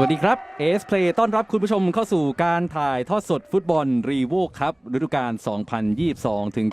วัสดีครับเอสเพลต้อนรับคุณผู้ชมเข้าสู่การถ่ายทอดสดฟุตบอลรีโวครับฤดูกาล 2022 ถึง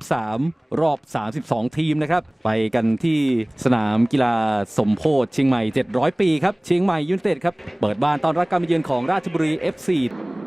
2023 รอบ 32 ทีมนะครับ ไปกันที่สนามกีฬาสมโพธิเชียงใหม่ 700 ปีครับ เชียงใหม่ยูไนเต็ดครับ เปิดบ้านต้อนรับการมาเยือนของราชบุรี FC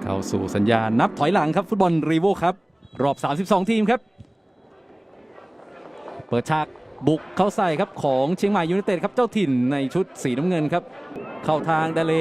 เข้าสู่สัญญาณนับถอยหลังครับฟุตบอลรีโวครับ รอบ 32 ทีมครับ เปิดฉาก บุกเข้าใส่ครับของเชียงใหม่ยูไนเต็ดครับเจ้าถิ่นในชุดสีน้ำเงินครับ เข้าทางเดเล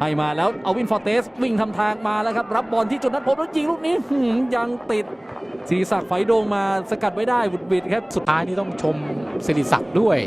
ให้มาแล้วเอาวินฟอร์เตสวิ่งทำทางมาแล้วครับ รับบอลที่จุดนัดพบแล้วยิงลูกนี้หืมยังติดศีรษะไฟโดงมาสกัดไว้ได้บุดบิดครับสุดท้ายนี่ต้องชมสิริศักดิ์ด้วย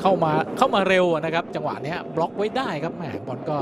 เข้ามาเข้ามาเร็วนะครับ จังหวะเนี้ยบล็อกไว้ได้ครับแหมบอลก็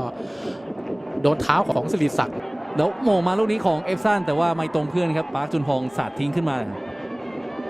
โดนเท้าของสิริศักดิ์แล้วโมงมาลูกนี้ของเอฟซันแต่ว่าไม่ตรงเพื่อนครับปาร์คจุนฮองสาดทิ้งขึ้นมาโ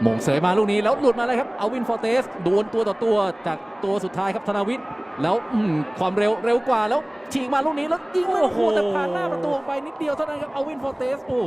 มงเสยมาลูกนี้แล้วหลุดมาเลยครับเอาวินฟอร์เตสดวลตัวต่อตัวจากตัวสุดท้ายครับธนาวิทย์แล้วอืมความเร็วเร็วกว่าแล้วฉีกมาลูกนี้แล้วยิงโอ้โหแต่ผ่านหน้าประตูออกไปนิดเดียวเท่านั้นครับเอาวินฟอร์เตสโอ้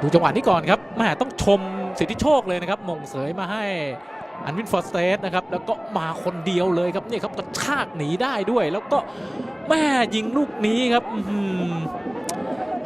ดูจังหวะนี้ก่อนครับแหมต้องชมสิทธิโชคเลยนะครับมงเสยมาให้อันวินฟอร์สเตสนะครับแล้วก็มาคนเดียวเลยครับนี่ครับกระชากหนีได้ด้วย แล้วก็แม่ยิงลูกนี้ครับอื้อหือ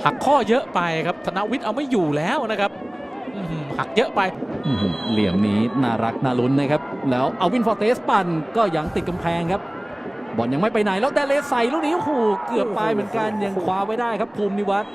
หักข้อเยอะไปครับธนวิทย์เอาไม่อยู่แล้วนะครับอื้อ หือหักเยอะไปอื้อหือเหลี่ยมนี้น่ารักน่าลุ้นนะครับ แล้วเอาวินฟอร์เตสปั่นก็ยังติดกำแพงครับบอลยังไม่ไปไหนแล้วเดเลใส่ลูกนี้โอ้โหเกือบไปเหมือนกันยังคว้าไว้ได้ครับภูมินิวัฒน์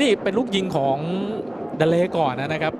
นี่เป็นลูกยิงของเดเลก่อนนะครับ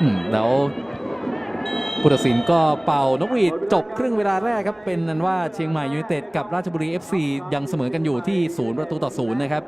อืมแล้วผู้ตัดสินก็เป่านกหวีดจบครึ่งเวลาแรกครับ เป็นนั้นว่าเชียงใหม่ยูไนเต็ดกับราชบุรี FC ยังเสมอกันอยู่ที่ศูนย์ประตูต่อศูนย์นะครับ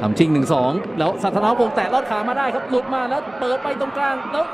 ทำชิง1-2แล้วสัทนาพงแตะลอดขามาได้ครับหลุดมาแล้วเปิดไปตรงกลาง แล้ว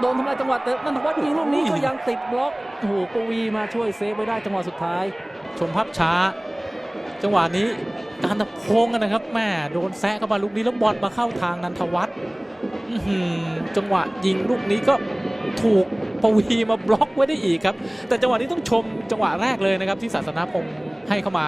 โดนทำลายจังหวะแต่นันทวัฒน์ยิงลูกนี้ก็ยังติดบล็อกโอ้โหปวีมาช่วยเซฟไว้ได้จังหวะสุดท้าย ชมภาพช้า จังหวะนี้การตะพงกันนะครับแม่โดนแซะเข้ามาลูกนี้แล้วบอลมาเข้าทางนันทวัฒน์จังหวะยิงลูกนี้ก็ถูกปวีมาบล็อกไว้ได้อีกครับ แต่จังหวะนี้ต้องชมจังหวะแรกเลยนะครับที่ศาสนาพงษ์ให้เข้ามา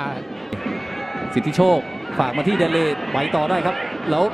สิทธิโชค ฝากมาที่เดเลไปต่อได้ครับ แล้ว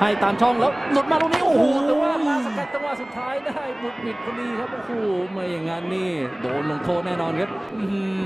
ให้ตามช่องแล้วหลุดมาตรงนี้โอ้โหแต่ว่ามาสกัดจังหวะสุดท้ายได้บุดบิดพอดีครับโอ้โหไม่อย่างนั้นนี่โดนลงโทษแน่นอนครับอื้อหือ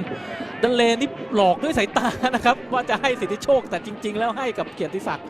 ดันเลนนี่หลอกด้วยสายตานะครับ ว่าจะให้สิทธิโชคแต่จริง ๆ แล้วให้กับเกียรติศักดิ์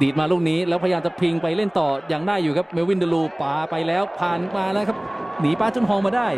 ดีดมาลูกนี้แล้วพยายามจะพิงไปเล่นต่ออย่างได้อยู่ครับเมลวินเดลูปาไปแล้วผ่านมาแล้วครับหนีป้าจุนฮองมาได้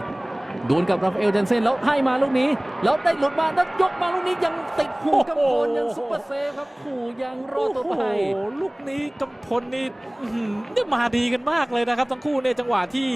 ดวลกับราฟาเอลเจนเซนแล้วให้มาลูกนี้ แล้วได้หลุดมาแล้วยกมาลูกนี้ยังติดหูกำพลยังซุปเปอร์เซฟครับหูยังรอดตัวไปโอ้โหลูกนี้กำพลนี่อื้อหือเนี่ยมาดีกันมากเลยนะครับ ทั้งคู่เนี่ยจังหวะที่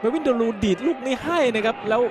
เมวินเดลูดีดลูกนี้ให้นะครับ แล้ว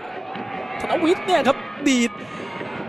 ธนวิทย์เนี่ยครับดีด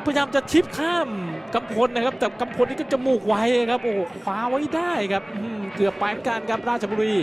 พยายามจะชิปข้าม กำพลนะครับ แต่กำพลนี่ก็จมูกไวครับโอ้โหคว้าไว้ได้ครับอื้อหือเกือบไปเหมือนกันครับราชบุรี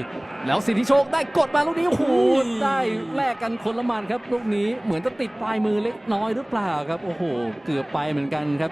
แล้วสิทธิโชคได้กดมาลูกนี้โอ้โหอุ้ยได้แลกกันคนละหมันครับลูกนี้เหมือนจะติดปลายมือเล็กน้อยหรือเปล่าครับโอ้โห เกือบไปเหมือนกันครับ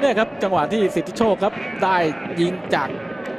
เนี่ยครับจังหวะที่สิทธิโชคครับได้ยิงจาก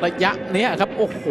ระยะเนี้ยครับโอ้โห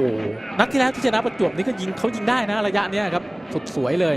นัดที่แล้วที่ชนะประจวบนี่ก็ยิงเขายิงได้นะระยะเนี้ยครับสุดสวยเลย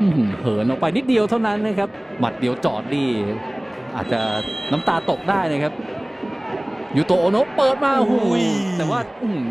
อื้อหือเหินออกไปนิดเดียวเท่านั้นนะครับหมัดเดียวจอดดี อาจจะน้ำตาตกได้นะครับยูโตะโอโนะเปิดมาโอ้โหอุ้ยแต่ว่าอื้อหือ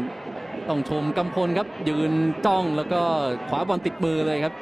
ต้องชมกำพลครับ ยืนจ้องแล้วก็ขวาบอลติดมือเลยครับ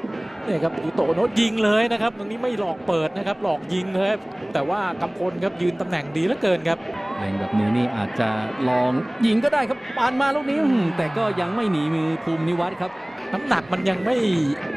เนี่ยครับยูโตะโนะยิงเลยนะครับ ตรงนี้ไม่หลอกเปิดนะครับ หลอกยิงเลยครับแต่ว่ากำพลครับยืนตำแหน่งดีเหลือเกินครับแรงแบบนี้นี่อาจจะลองยิงก็ได้ครับปานมาลูกนี้อื้อหือแต่ก็ยังไม่หนีมือภูมินิวัฒน์ครับ น้ำหนักมันยังไม่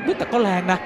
นี่แต่ก็แรงนะ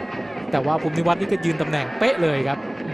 แต่ว่าภูมิวัฒน์นี่ก็ยืนตำแหน่งเป๊ะเลยครับอืมเ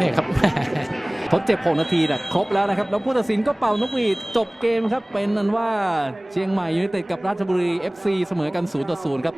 นี่ยครับแหมทดเจ็บ6นาทีนะครบแล้วนะครับ แล้วผู้ตัดสินก็เป่านกหวีดจบเกมครับ เป็นนั้นว่าเชียงใหม่ยูไนเต็ดกับราชบุรี FC เสมอกัน0ต่อ0ครับ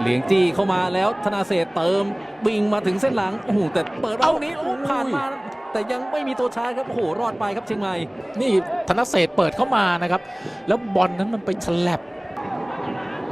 เหลียงจี้เข้ามาแล้วธนาเศษเติมบิงมาถึงเส้นหลังโอ้โหแต่เปิดเอานี้โอ้โหผ่านมาแต่ยังไม่มีตัวชาร์จครับโอ้โหรอดไปครับเชียงใหม่ นี่ธนเศษเปิดเข้ามานะครับ แล้วบอลนั้นมันไปฉลับ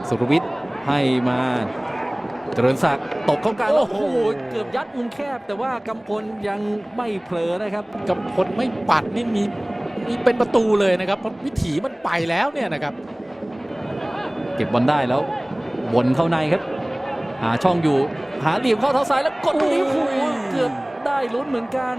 สุรวิทย์ให้มา เจริญศักดิ์ตกเข้ากลางแล้วโอ้โหเกือบยัดมุมแคบ แต่ว่ากำพลยังไม่เผลอนะครับกำพลไม่ปัดนี่มีมีเป็นประตูเลยนะครับเพราะวิถีมันไปแล้วเนี่ยนะครับ เก็บบอลได้แล้ววนเข้าในครับ หาช่องอยู่หาเหลี่ยมเข้าเท้าซ้ายแล้วกดลูกนี้โอ้โหโอ้ยเกือบได้ลุ้นเหมือนกัน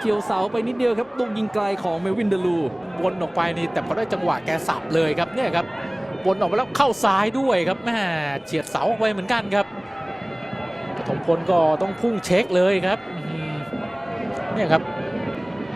เกี่ยวเสาไปนิดเดียวครับลูกยิงไกลของเมลวินเดลูวนออกไปนี่แต่พอได้จังหวะแกสับเลยครับเนี่ยครับ วนออกมาแล้วเข้าซ้ายด้วยครับแม่เฉียดเสาออกไปเหมือนกันครับปฐมพลก็ต้องพุ่งเช็คเลยครับอื้อหือเนี่ยครับ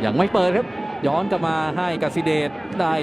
ยังไม่เปิดครับ ย้อนกลับมาให้กสิเดชได้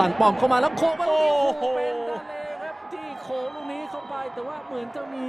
ตั้งป้อมเข้ามาแล้วโค้งมาลูกนี้โอ้โหเป็นทะเลครับที่โค้งลูกนี้เข้าไปแต่ว่าเหมือนจะมี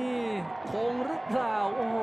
โค้งหรือเปล่าโอ้โห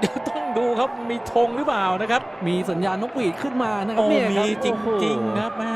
เดี๋ยวต้องดูครับมีธงหรือเปล่านะครับ มีสัญญาณนกหวีดขึ้นมานะครับโอ้เนี่ยคมีรับจโอ้โหริงๆครับแม่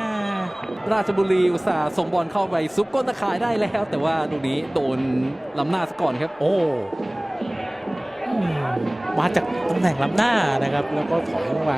ราชบุรีอุตส่าห์ส่งบอลเข้าไปซุปก้นตะข่ายได้แล้ว แต่ว่าลูกนี้โดนล้ำหน้าซะก่อนครับ โอ้อืมมาจากตำแหน่งล้ำหน้านะครับ แล้วก็ถอยลงไป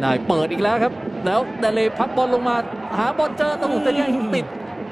ได้เปิดอีกแล้วครับ แล้วเดเลพักบอลลงมา หาบอลเจอตะหุ่นแต่ยังติด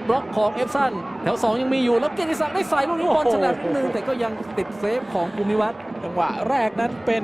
บล็อกของเอฟซันแถว 2 ยังมีอยู่ แล้วเกียรติศักดิ์ได้ใส่ลูกนี้บอลฉลับนิดนึงแต่ก็ยังติดเซฟของภูมิวัฒน์จังหวะแรกนั้นเป็น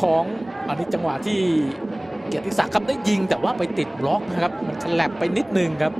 ของอันนี้จังหวะที่เกียรติศักดิ์ครับได้ยิงแต่ว่าไปติดบล็อกนะครับ มันฉลับไปนิดนึงครับ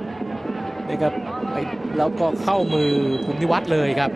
นี่ครับไปแล้วก็เข้ามือภูมิวัฒน์เลยครับ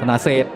ธนาเศษ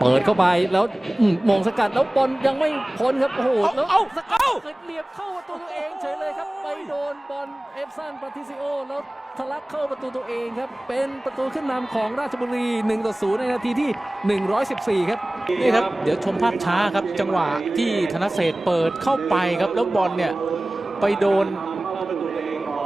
เปิดเข้าไปแล้วอืมมงสกัดแล้วบอลยังไม่พ้นครับโอ้โหเอาแล้วเอาสกัดเกิดเหลียบเข้าประตูตัวเองเฉยเลยครับ ไปโดนบอลเอฟซันปาติซิโอแล้ว ทะลักเข้าประตูตัวเองครับ เป็นประตูขึ้นนำของราชบุรี1ต่อ0ในนาทีที่ 114 ครับ นี่ครับ เดี๋ยวชมภาพช้าครับ จังหวะที่ธนเศรษฐ์เปิดเข้าไปครับ แล้วบอลเนี่ย ไปโดน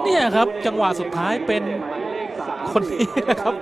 เนี่ยครับ จังหวะสุดท้ายเป็นคนนี้นะครับ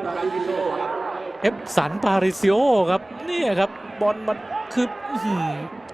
เอฟสันปาริซิโอครับ เนี่ยครับ บอลมันคือ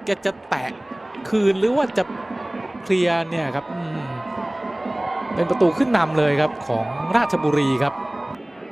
แกจะแตะคืนหรือว่าจะเคลียร์เนี่ยครับอื เป็นประตูขึ้นนำเลยครับของราชบุรีครับ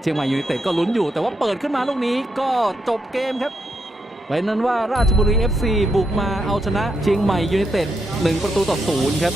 เชียงใหม่ยูไนเต็ดก็ลุ้นอยู่ แต่ว่าเปิดขึ้นมาลูกนี้ก็จบเกมครับเป็นนั้นว่าราชบุรี FC บุกมาเอาชนะเชียงใหม่ยูไนเต็ด1ประตูต่อ0ครับ